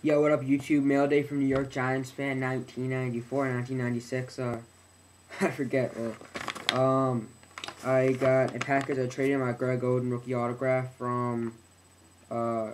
Yo, what up, YouTube? Mail day from New York Giants fan, 1994, 1996. Uh, I forget. Well, um, I got a package. I traded my Greg Oden rookie autograph from uh,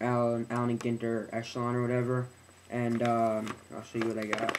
Allen, Allen and Ginter Echelon or whatever. And um, I'll show you what I got.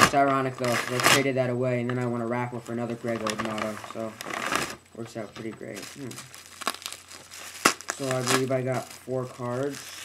It's ironic though, 'cause I traded that away, and then I won a raffle for another Greg Oden auto. So works out pretty great. Hmm. So I believe I got four cards.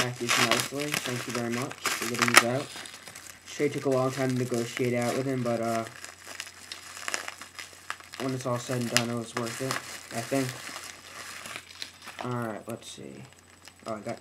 Packaged nicely. Thank you very much for getting these out. Trade took a long time to negotiate out with him, but uh, when it's all said and done, it was worth it. I think. All right, let's see. Oh, I got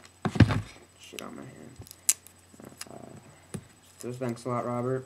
shit on my hand. Uh, so thanks a lot, Robert.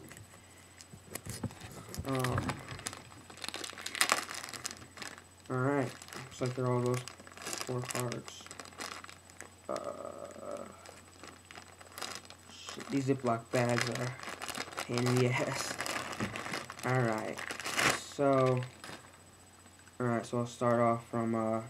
Um. All right. Looks like they're all those four cards. Uh, shit, these Ziploc bags are pain in the ass. Alright, so, alright, so I'll start off from, uh,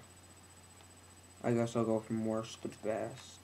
I guess I'll go from worst to best.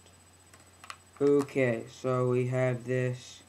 Okay, so we have this,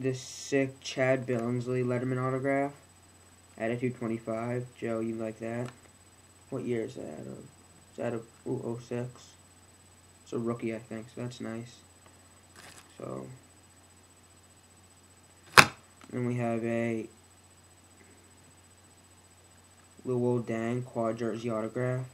this sick Chad Billingsley Letterman autograph Attitude 25. Joe, you like that? What year is that? That a ooh, 06? It's a rookie, I think, so that's nice. So, then we have a Lil Old Dang quad jersey autograph,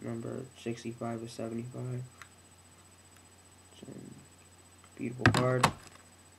number 65 to 75. It's a beautiful card.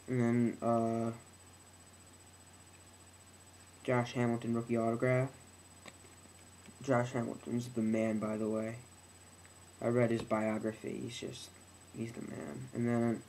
And then, uh, Josh Hamilton rookie autograph. Josh Hamilton's the man, by the way. I read his biography. He's just, he's the man. And then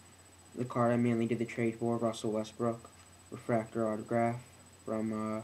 the card I mainly did the trade for, Russell Westbrook, refractor autograph from, uh,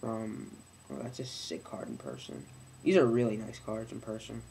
from, oh, that's a sick card in person. These are really nice cards in person.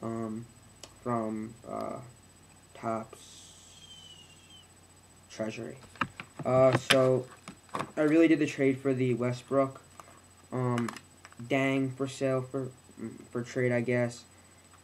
Um, from, uh, Topps Treasury. Uh, so, I really did the trade for the Westbrook. Um, Dang for sale for for trade, I guess.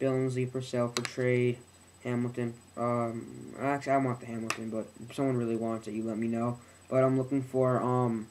Billingsley for sale for trade. Hamilton. Um, actually, I want the Hamilton, but if someone really wants it, you let me know. But I'm looking for um,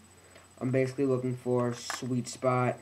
I'm basically looking for sweet spot.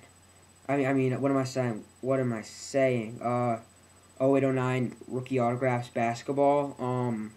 I mean, I mean, what am I saying? What am I saying? Uh, 0809 rookie autographs basketball. Um,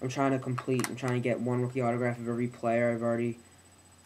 I'm trying to complete. I'm trying to get one rookie autograph of every player. I've already,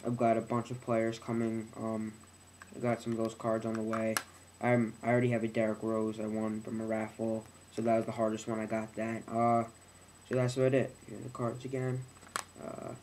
I've got a bunch of players coming. Um, I got some of those cards on the way. I'm I already have a Derrick Rose. I won from a raffle, so that was the hardest one. I got that. Uh, so that's about it. Here the cards again. Uh,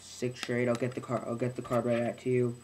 six trade. I'll get the card. I'll get the card right out to you.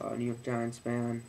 Uh, New York Giants fan.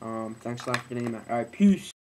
Um, thanks a lot for getting out. All right, peace.